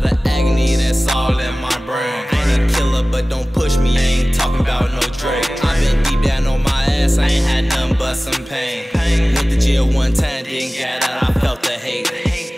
lot of agony, that's all in my brain. I ain't a killer, but don't push me, I ain't talking about no Drake. i been deep down on my ass, I ain't had nothing but some pain. Went to jail one time, didn't get out, I felt the hate.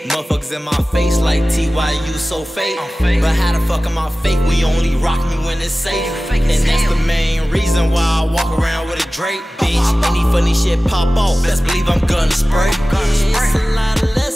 Motherfuckers in my face like TY, you so fake. But how the fuck am I fake? We only rock me when it's safe. And that's the main reason why I walk around with a Drake, bitch. Any funny shit pop off, best believe I'm gonna spray. Yeah, it's a lot of.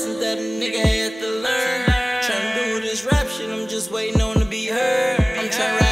Shit, I'm just waiting on to be heard. I'm tryna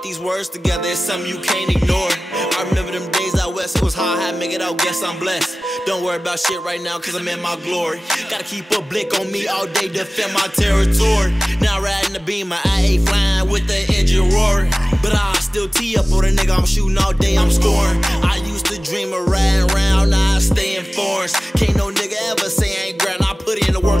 these words together it's something you can't ignore. I remember them days out west, it was hard, I make it out, guess I'm blessed. Don't worry about shit right now, cause I'm in my glory. Gotta keep a blick on me all day, defend my territory. Now riding the beam, my IA flying with the engine roaring. But I still tee up on a nigga, I'm shooting all day, I'm scoring. I used to dream of riding around, now I stay in forest. Can't no nigga ever say I ain't grind, I put in the work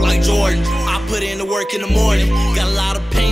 like Jordan. I put in the work in the morning. Got a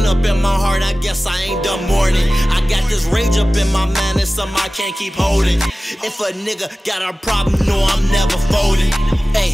up in my heart, I guess I ain't done mourning. I got this rage up in my mind, it's something I can't keep holding. If a nigga got a problem, no, I'm never folding. Hey,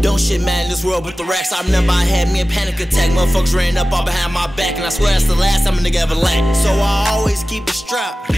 don't shit mad in this world with the racks. I remember I had me a panic attack. Motherfuckers ran up all behind my back, and I swear that's the last time a nigga ever lacked. So I always keep it strapped.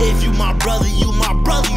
If you my brother, you my brother,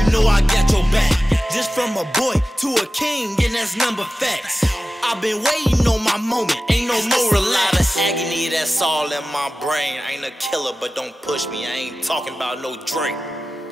from a boy to a king, and that's number facts. I've been waiting on my moment, ain't no more relax. agony that's all in my brain. I ain't a killer, but don't push me. I ain't talking about no drink.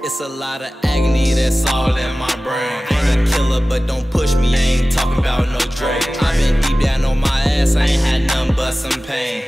It's a lot of agony that's all in my brain. I ain't a killer, but don't push me. I ain't talking about no drink. i been deep down on my ass, I ain't had nothing but some pain.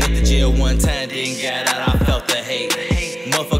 Went to jail one time, didn't get out, I felt the hate.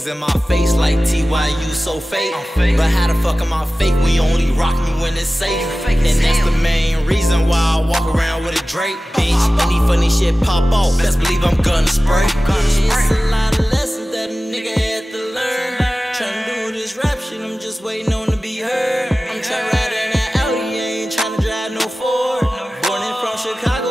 Motherfuckers in my face like TYU so fake. But how the fuck am I fake? We only rock me when it's safe. And that's the main reason why I walk around with a Drake, bitch. Any funny shit pop off, best believe I'm gonna spray. It's a lot of lessons that a nigga had to learn. Tryna do this rap shit, I'm just waiting on to be heard. I'm tryna ride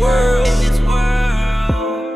world. In this world.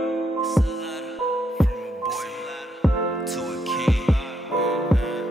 It's a letter from a boy to a king.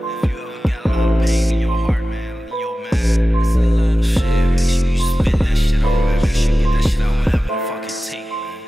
If you ever got a lot of pain in your heart, man, in your mind, shit, make sure you spit that shit out, man. Make sure you get that shit out, whatever the fuck it take, man.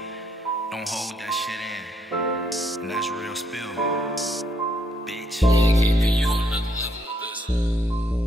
Don't hold that shit in. And that's real spill, bitch. Yeah, keeping you on another level with this.